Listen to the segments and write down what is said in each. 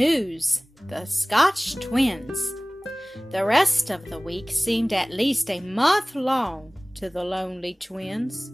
news! The Scotch twins! The rest of the week seemed at least a month long to the lonely twins.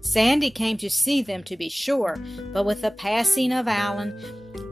Sandy came to see them, to be sure, but with the passing of Alan,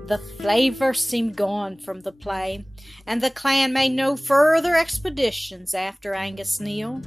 the flavor seemed gone from the play, and the clan made no further expeditions after Angus Niel.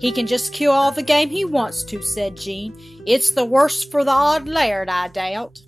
He can just kill all the game he wants to, said Jean. It's the worse for the auld laird, I doubt.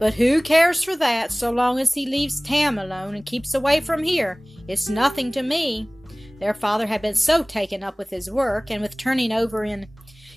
But who cares for that so long as he leaves Tam alone and keeps away from here? It's nothing to me. Their father had been so taken up with his work and with turning over in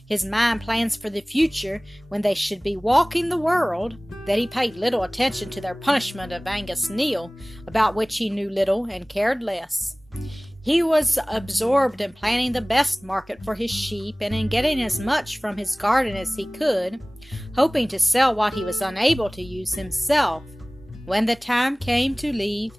his mind plans for the future when they should be walking the world that he paid little attention to their punishment of Angus Niel, about which he knew little and cared less. He was absorbed in planning the best market for his sheep and in getting as much from his garden as he could, hoping to sell what he was unable to use himself. When the time came to leave,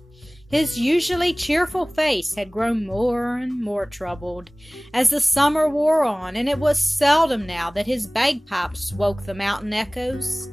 his usually cheerful face had grown more and more troubled as the summer wore on, and it was seldom now that his bagpipes woke the mountain echoes.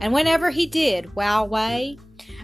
And whenever he did wow away,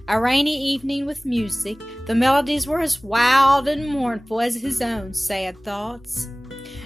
a rainy evening with music, the melodies were as wild and mournful as his own sad thoughts.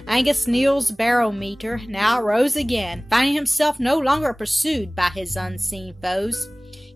Angus Niel's barometer now rose again, finding himself no longer pursued by his unseen foes.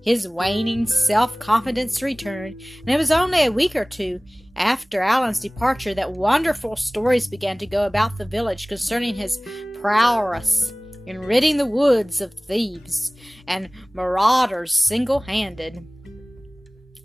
His waning self confidence returned, and it was only a week or two after Alan's departure that wonderful stories began to go about the village concerning his prowess in ridding the woods of thieves and marauders single handed.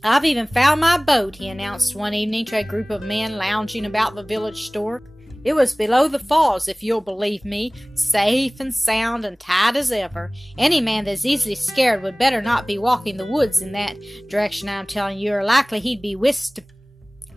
I've even found my boat, he announced one evening to a group of men lounging about the village store. It was below the falls, if you'll believe me, safe and sound and tight as ever. Any man that's easily scared would better not be walking the woods in that direction, I'm telling you, or likely he'd be whisked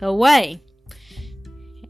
away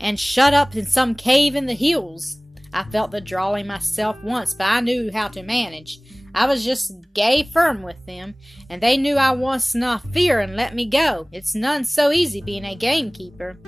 and shut up in some cave in the hills. I felt the drawling myself once, but I knew how to manage. I was just gay firm with them, and they knew I was not fear and let me go. It's none so easy being a gamekeeper.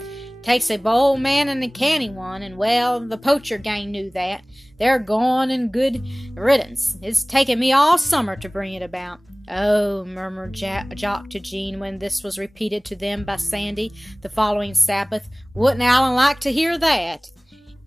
Takes a bold man and a canny one, and well, the poacher gang knew that. They're gone and good riddance. It's taken me all summer to bring it about. Oh, murmured Jock to Jean when this was repeated to them by Sandy the following Sabbath. Wouldn't Alan like to hear that?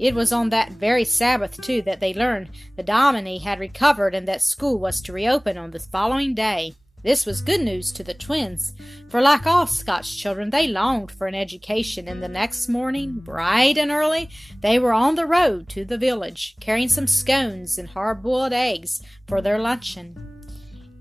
It was on that very Sabbath, too, that they learned the Dominie had recovered and that school was to reopen on the following day. This was good news to the twins, for like all Scotch children, they longed for an education, and the next morning, bright and early, they were on the road to the village, carrying some scones and hard boiled eggs for their luncheon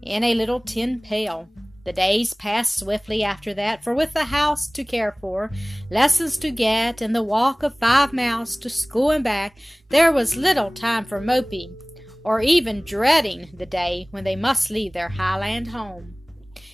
in a little tin pail. The days passed swiftly after that, for with the house to care for, lessons to get, and the walk of five miles to school and back, there was little time for moping, or even dreading the day when they must leave their Highland home.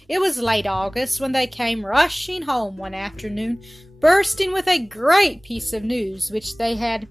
It was late August when they came rushing home one afternoon, bursting with a great piece of news which they had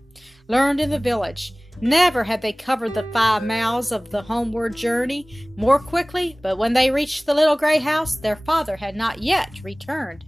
learned in the village. Never had they covered the five miles of the homeward journey more quickly, but when they reached the little gray house, their father had not yet returned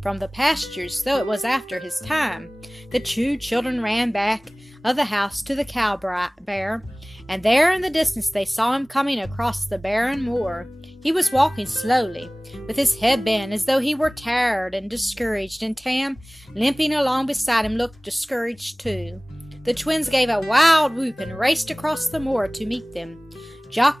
from the pastures, though it was after his time. The two children ran back of the house to the cow bear, and there in the distance they saw him coming across the barren moor. He was walking slowly, with his head bent as though he were tired and discouraged, and Tam, limping along beside him, looked discouraged too. The twins gave a wild whoop and raced across the moor to meet them. Jock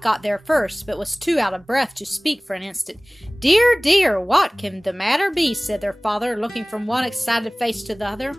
got there first, but was too out of breath to speak for an instant. Dear, dear, what can the matter be? said their father, looking from one excited face to the other.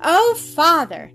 Oh, father,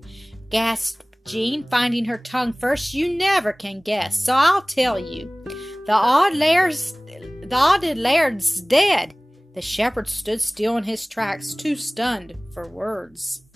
gasped Jean, finding her tongue first. You never can guess, so I'll tell you. The auld laird's the auld laird's dead. The shepherd stood still in his tracks, too stunned for words.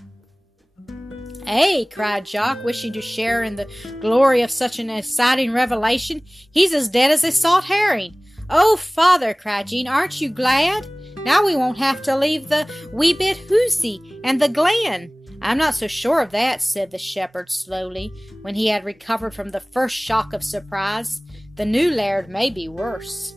Hey, cried Jock, wishing to share in the glory of such an exciting revelation. He's as dead as a salt herring. Oh, father, cried Jean, aren't you glad? Now we won't have to leave the wee bit hoosie and the glen. I'm not so sure of that, said the shepherd slowly, when he had recovered from the first shock of surprise. The new laird may be worse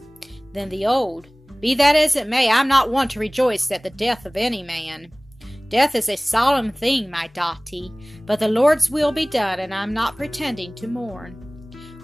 than the old. Be that as it may, I'm not one to rejoice at the death of any man. Death is a solemn thing, my Dotty, but the Lord's will be done, and I'm not pretending to mourn.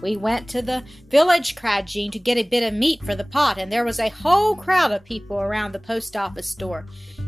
We went to the village, cried Jean, to get a bit of meat for the pot, and there was a whole crowd of people around the post office door.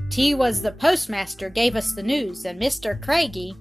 T was the postmaster, gave us the news, and Mr. Craigie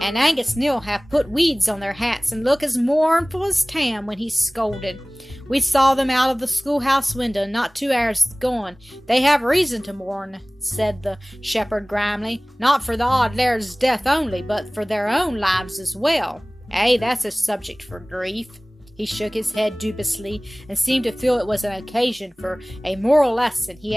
and Angus Niel have put weeds on their hats and look as mournful as Tam when he's scolded. We saw them out of the schoolhouse window not two hours gone. They have reason to mourn, said the shepherd grimly, not for the auld laird's death only, but for their own lives as well. Eh, that's a subject for grief. He shook his head dubiously and seemed to feel it was an occasion for a moral lesson. He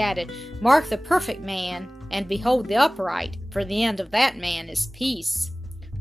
added, Mark the perfect man, and behold the upright, for the end of that man is peace.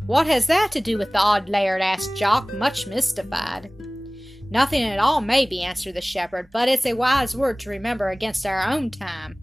What has that to do with the auld laird? asked Jock, much mystified. Nothing at all, maybe, answered the shepherd, but it's a wise word to remember against our own time.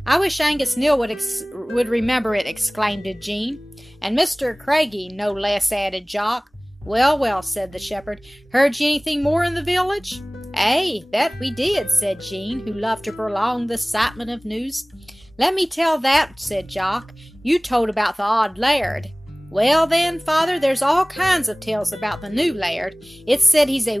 I wish Angus Niel would, ex- would remember it, exclaimed Jean. And Mr. Craigie, no less, added Jock. Well, well, said the shepherd. Heard you anything more in the village? Ay, that we did, said Jean, who loved to prolong the excitement of news. Let me tell that, said Jock. You told about the auld laird. Well, then, father, there's all kinds of tales about the new laird. It's said he's a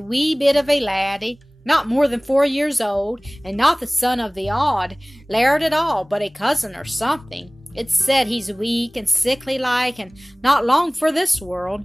wee bit of a laddie, not more than four years old, and not the son of the auld laird at all, but a cousin or something. It's said he's weak and sickly like, and not long for this world.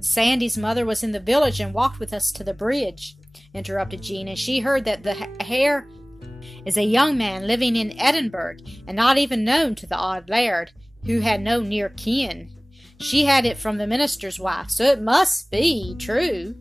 Sandy's mother was in the village and walked with us to the bridge, interrupted Jean, and she heard that the heir is a young man living in Edinburgh, and not even known to the auld laird, who had no near kin. She had it from the minister's wife, so it must be true.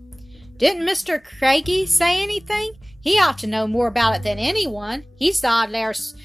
Didn't Mr. Craigie say anything? He ought to know more about it than anyone. He's the auld laird's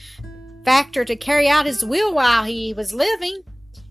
factor to carry out his will while he was living.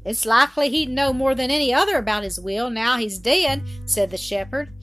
It's likely he'd know more than any other about his will now he's dead, said the shepherd.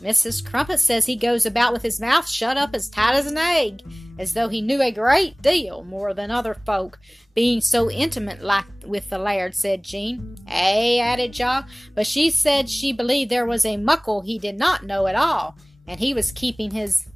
Mrs. Crumpet says he goes about with his mouth shut up as tight as an egg, as though he knew a great deal more than other folk, being so intimate like with the laird, said Jean. Eh, added Jock, but she said she believed there was a muckle he did not know at all, and he was keeping his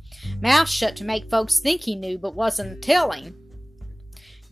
mouth shut to make folks think he knew, but wasn't telling.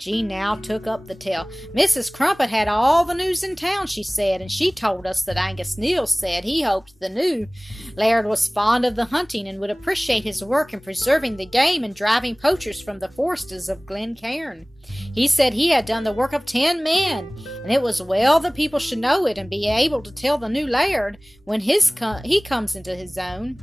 Jean now took up the tale. Mrs. Crumpet had all the news in town, she said, and she told us that Angus Niel said he hoped the new laird was fond of the hunting and would appreciate his work in preserving the game and driving poachers from the forests of Glen Cairn. He said he had done the work of ten men, and it was well that people should know it and be able to tell the new laird when his he comes into his own.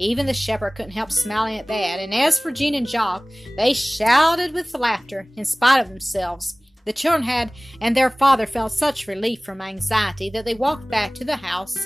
Even the shepherd couldn't help smiling at that, and as for Jean and Jock, they shouted with laughter in spite of themselves. The children had and their father felt such relief from anxiety that they walked back to the house,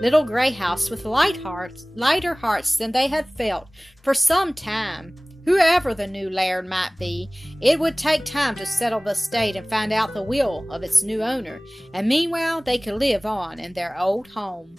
little gray house, with light hearts, lighter hearts than they had felt for some time. Whoever the new laird might be, it would take time to settle the estate and find out the will of its new owner, and meanwhile they could live on in their old home.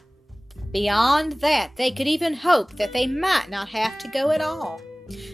Beyond that, they could even hope that they might not have to go at all.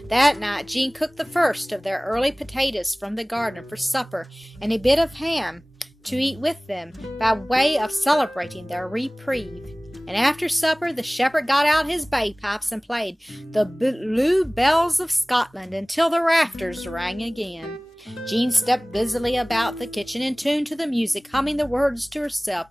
That night, Jean cooked the first of their early potatoes from the garden for supper and a bit of ham to eat with them by way of celebrating their reprieve. And after supper, the shepherd got out his bagpipes and played the Blue Bells of Scotland until the rafters rang again. Jean stepped busily about the kitchen and tuned to the music, humming the words to herself.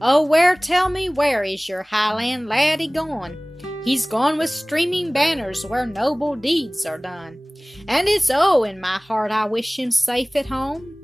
Oh, where, tell me, where is your Highland laddie gone? He's gone with streaming banners where noble deeds are done. And it's oh, in my heart I wish him safe at home.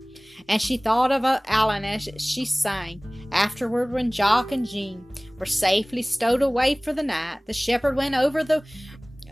And she thought of Allan as she sang. Afterward, when Jock and Jean were safely stowed away for the night, the shepherd went over the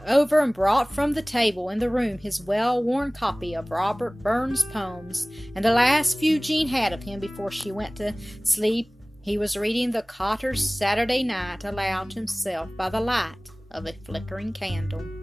over and brought from the table in the room his well worn copy of Robert Burns' poems, and the last few Jean had of him before she went to sleep. He was reading the Cotter's Saturday Night aloud to himself by the light of a flickering candle.